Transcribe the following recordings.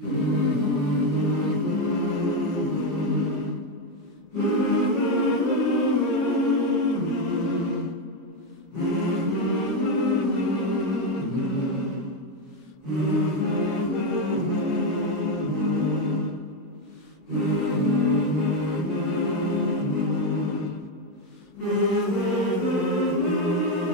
Mm-hmm.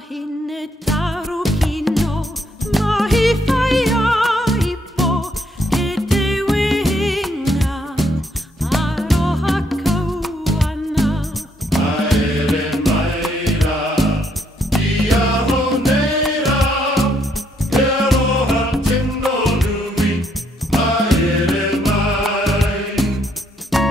hinne darum